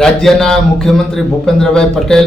રાજ્યના મુખ્યમંત્રી ભૂપેન્દ્રભાઈ પટેલ,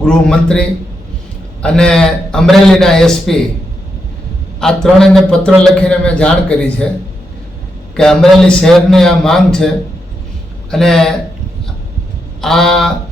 ગૃહમંત્રી અને અમરેલીના એસપી આ ત્રણેયને પત્ર લખીને મેં જાણ કરી છે કે અમરેલી શહેરની આ માંગ છે અને આ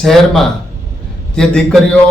શહેરમાં જે દીકરીઓ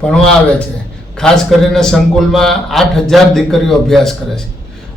ભણવા આવે છે, ખાસ કરીને સંકુલમાં આઠ હજાર દીકરીઓ અભ્યાસ કરે છે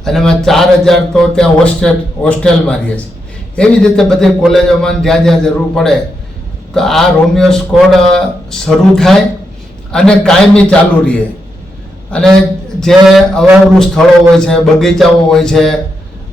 અને એમાં ચાર હજાર તો ત્યાં હોસ્ટેલ, હોસ્ટેલમાં રહે છે. એવી રીતે બધી કોલેજોમાં જ્યાં જ્યાં જરૂર પડે, તો આ રોમિયો સ્કોડ શરૂ થાય અને કાયમી ચાલુ રહે. અને જે અવાવરું સ્થળો હોય છે, બગીચાઓ હોય છે,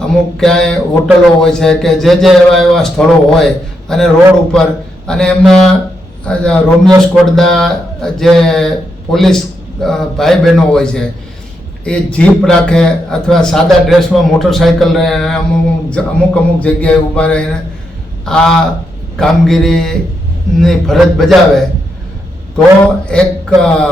અમુક ક્યાંય હોટલો હોય છે કે જે જે એવા એવા સ્થળો હોય અને રોડ ઉપર, અને એમાં રોમિયો સ્કોડના જે પોલીસ ભાઈ બહેનો હોય છે એ જીપ રાખે અથવા સાદા ડ્રેસમાં મોટરસાઇકલ રહે અને અમુક અમુક અમુક જગ્યાએ ઊભા રહીને આ કામગીરીની ફરજ બજાવે, તો એક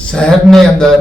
શહેરની અંદર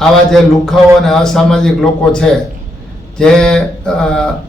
આવા જે લુખાઓ અને અસામાજિક લોકો છે, જે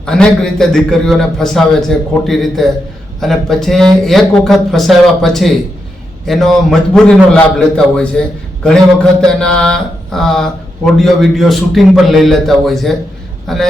અનેક રીતે દીકરીઓને ફસાવે છે ખોટી રીતે અને પછી એક વખત ફસાવ્યા પછી એનો મજબૂરીનો લાભ લેતા હોય છે. ઘણી વખત એના ઓડિયો વીડિયો શૂટિંગ પણ લઈ લેતા હોય છે. અને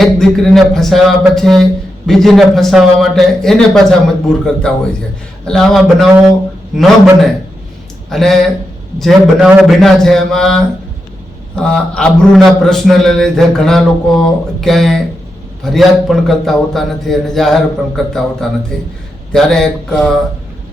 એક દીકરીને ફસાવ્યા પછી બીજીને ફસાવવા માટે એને પાછા મજબૂર કરતા હોય છે. એટલે આવા બનાવો ન બને. અને જે બનાવો બન્યા છે એમાં આબરૂના પ્રશ્નને લીધે ઘણા લોકો ક્યાંય ફરિયાદ પણ કરતા હોતા નથી અને જાહેર પણ કરતા હોતા નથી. ત્યારે એક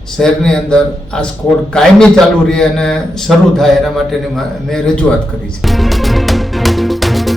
શહેરની અંદર આ સ્કોડ કાયમી ચાલુ રહે અને શરૂ થાય એના માટેની મેં રજૂઆત કરી છે.